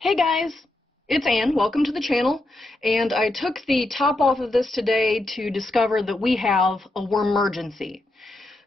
Hey guys, it's Ann. Welcome to the channel. And I took the top off of this today to discover that we have a worm emergency.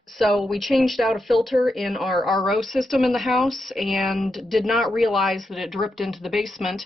So we changed out a filter in our RO system in the house and did not realize that it dripped into the basement.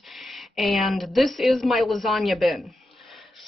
And this is my lasagna bin.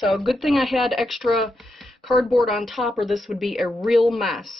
So good thing I had extra cardboard on top or this would be a real mess.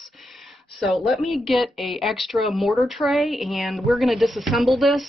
So let me get a extra mortar tray and we're going to disassemble this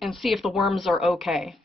and see if the worms are okay.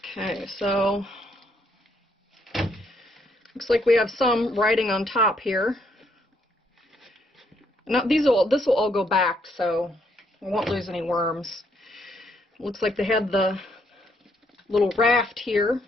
Okay, so looks like we have some writing on top here. Now these will this will all go back, so we won't lose any worms. Looks like they had the little raft here.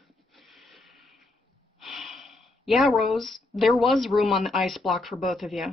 Yeah, Rose, there was room on the ice block for both of you.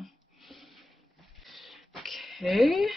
Okay,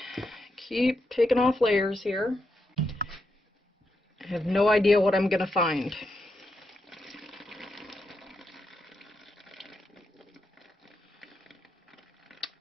keep taking off layers here. I have no idea what I'm going to find.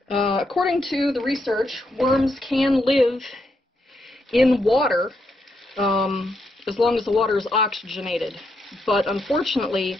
Uh, according to the research, worms can live in water um, as long as the water is oxygenated. But unfortunately,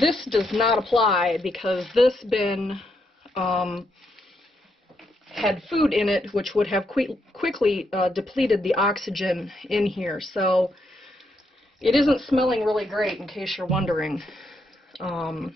this does not apply because this bin um, had food in it, which would have quickly uh, depleted the oxygen in here. So it isn't smelling really great, in case you're wondering. Um,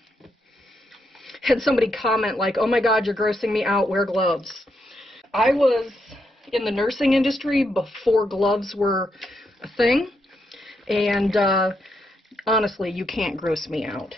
had somebody comment like, oh my god, you're grossing me out, wear gloves. I was in the nursing industry before gloves were a thing, and uh, honestly, you can't gross me out.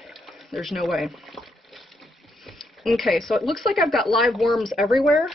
There's no way. Okay, so it looks like I've got live worms everywhere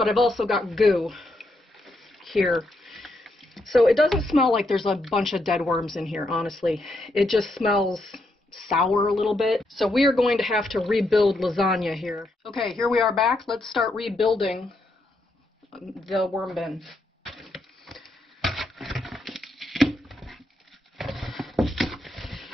but I've also got goo here. So it doesn't smell like there's a bunch of dead worms in here, honestly. It just smells sour a little bit. So we are going to have to rebuild lasagna here. Okay, here we are back. Let's start rebuilding the worm bin.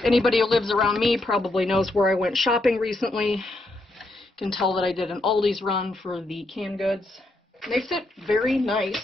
Anybody who lives around me probably knows where I went shopping recently You can tell that I did an Aldi's run for the canned goods. And they fit very nice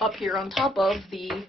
up here on top of the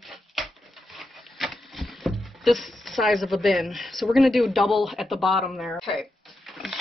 this size of a bin. So we're going to do double at the bottom there. Okay.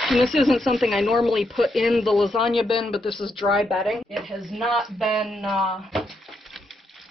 And this isn't something I normally put in the lasagna bin, but this is dry bedding. It has not been, uh,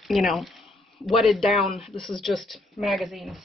you know, wetted down. This is just magazines.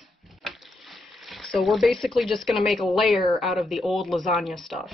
So we're basically just going to make a layer out of the old lasagna stuff.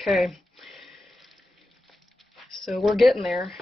Okay. So we're getting there.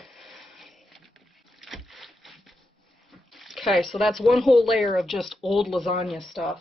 Okay, so that's one whole layer of just old lasagna stuff.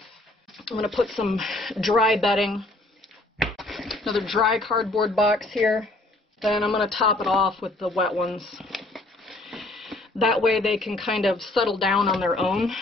I'm going to put some dry bedding, another dry cardboard box here. Then I'm going to top it off with the wet ones. That way they can kind of settle down on their own.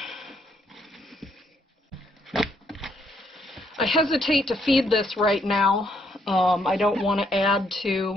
I hesitate to feed this right now um, I don't want to add to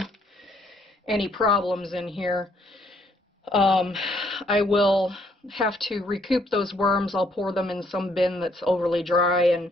any problems in here. Um, I will have to recoup those worms. I'll pour them in some bin that's overly dry and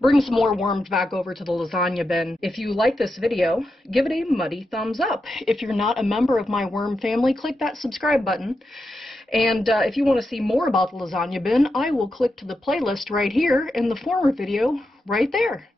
bring some more worms back over to the lasagna bin. If you like this video, give it a muddy thumbs up. If you're not a member of my worm family, click that subscribe button. And uh, if you want to see more about the lasagna bin, I will click to the playlist right here in the former video right there.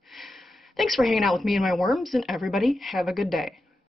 Thanks for hanging out with me and my worms, and everybody have a good day.